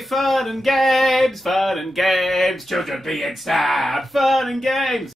Fun and games, fun and games, children being stabbed, fun and games.